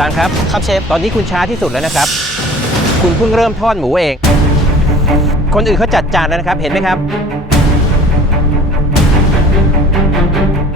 ตังครับ ครับเชฟ ตอนนี้คุณช้าที่สุดแล้วนะครับ คุณเพิ่งเริ่มทอดหมูเอง คนอื่นเขาจัดจานแล้วนะครับ เห็นไหมครับ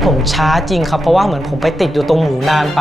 ผมช้าจริงครับ เพราะว่าเหมือนผมไปติดอยู่ตรงหมูนานไป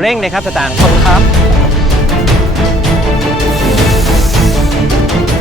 เร่งเลยครับสตางค์ขอบคุณครับ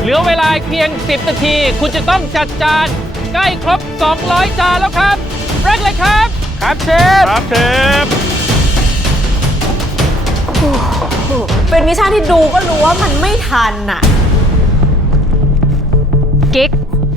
เหลือเวลาเพียง 10 นาที คุณจะต้องจัดจานใกล้ครบ 200 จานแล้วครับเร่งเลยครับ ครับเชฟ ครับเชฟ เป็นมิชชั่นที่ดูก็รู้ว่ามันไม่ทันน่ะกิ๊ก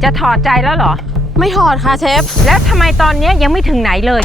จะถอดใจแล้วเหรอ ไม่ถอดค่ะเชฟ แล้วทำไมตอนเนี้ยยังไม่ถึงไหนเลย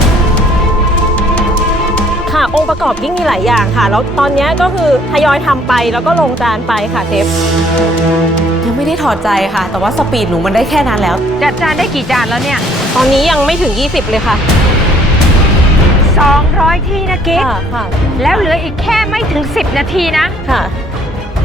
ค่ะ องค์ประกอบยิ่งมีหลายอย่างค่ะ แล้วตอนเนี้ยก็คือทยอยทำไปแล้วก็ลงจานไปค่ะเชฟ ยังไม่ได้ถอดใจค่ะ แต่ว่าสปีดหนูมันได้แค่นั้นแล้ว จัดจานได้กี่จานแล้วเนี่ย ตอนนี้ยังไม่ถึง 20 เลยค่ะ 200 ที่นะกิ๊ก ค่ะค่ะแล้วเหลืออีกแค่ไม่ถึง 10 นาทีนะ ค่ะ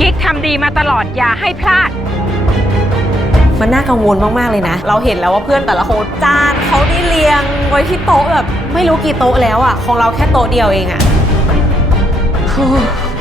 กิ๊กทำดีมาตลอดอย่าให้พลาด มันน่ากังวลมาก ๆ เลยนะ เราเห็นแล้วว่าเพื่อนแต่ละคนจานเขาได้เรียงไว้ที่โต๊ะแบบไม่รู้กี่โต๊ะแล้วอะ ของเราแค่โต๊ะเดียวเองอะโอ้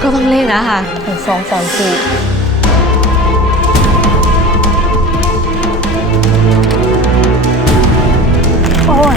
ก็ต้องเล่นนะค่ะหนึ่งสองสามสี่โอ้ย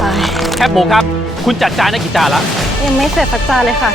ตายแคบหมูครับ คุณจัดจานได้กี่จานละยังไม่เสร็จสักจานเลยค่ะ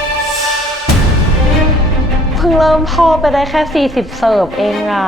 เพิ่งเริ่มทอดไปได้แค่ 40 เสิร์ฟเองอะ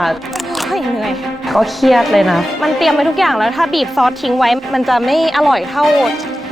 เหนื่อย ก็เครียดเลยนะ มันเตรียมไว้ทุกอย่างแล้วถ้าบีบซอสทิ้งไว้ มันจะไม่อร่อยเท่า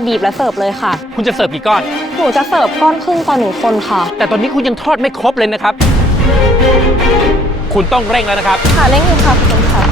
บีบแล้วเสิร์ฟเลยค่ะ คุณจะเสิร์ฟกี่ก้อน หนูจะเสิร์ฟก้อนครึ่งต่อหนึ่งคนค่ะ แต่ตอนนี้คุณยังทอดไม่ครบเลยนะครับ คุณต้องเร่งแล้วนะครับ ค่ะเร่งอยู่ค่ะขอบคุณค่ะ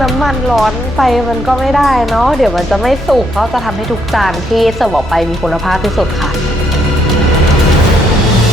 น้ำมันร้อนไปมันก็ไม่ได้เนาะเดี๋ยวมันจะไม่สุกเขาจะทำให้ทุกจานที่เสิร์ฟออกไปมีคุณภาพที่สุดค่ะ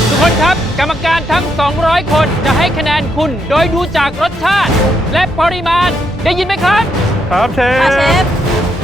ทุกคนครับกรรมการทั้ง 200 คนจะให้คะแนนคุณโดยดูจากรสชาติ และปริมาณได้ยินไหมครับ ครับเชฟค่ะเชฟ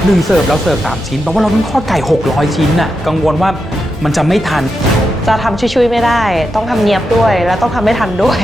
หนึ่งเสิร์ฟเราเสิร์ฟ3ชิ้นแปลว่าเราต้องทอดไก่ 600 ชิ้นน่ะกังวลว่ามันจะไม่ทัน จะทำชุยๆไม่ได้ ต้องทำเนียบด้วย แล้วต้องทำไม่ทันด้วย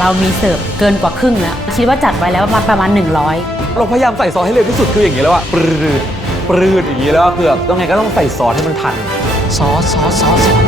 เรามีเสิร์ฟเกินกว่าครึ่งแล้วคิดว่าจัดไว้แล้วประมาณประมาณ 100 เราพยายามใส่ซอสให้เร็วที่สุดคืออย่างนี้แล้วอะปรืดปรืดอย่างนี้แล้วอะคือแบบต้องไงก็ต้องใส่ซอสให้มันทัน ซอสซอสซอสซอส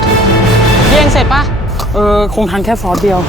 เรียงเสร็จปะเออคงทันแค่ซอสเดียว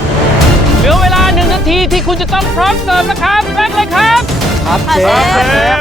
เหลือเวลา1นาทีที่คุณจะต้องพร้อมเสิร์ฟแล้วครับเร่งเลยครับครับเช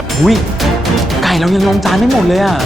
ฟอุ้ยไก่เรายังลงจานไม่หมดเลยอะ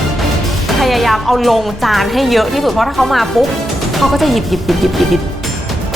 พยายามเอาลงจานให้เยอะที่สุดเพราะถ้าเขามาปุ๊บเขาก็จะหยิบหยิบหยิบหยิบหยิบหยิบ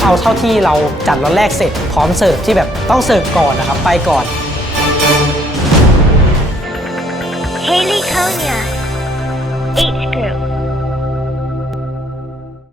เอาเท่าที่เราจัดล็อตแรกเสร็จพร้อมเสิร์ฟที่แบบต้องเสิร์ฟก่อนนะครับ ไปก่อน Haley Konya, H group.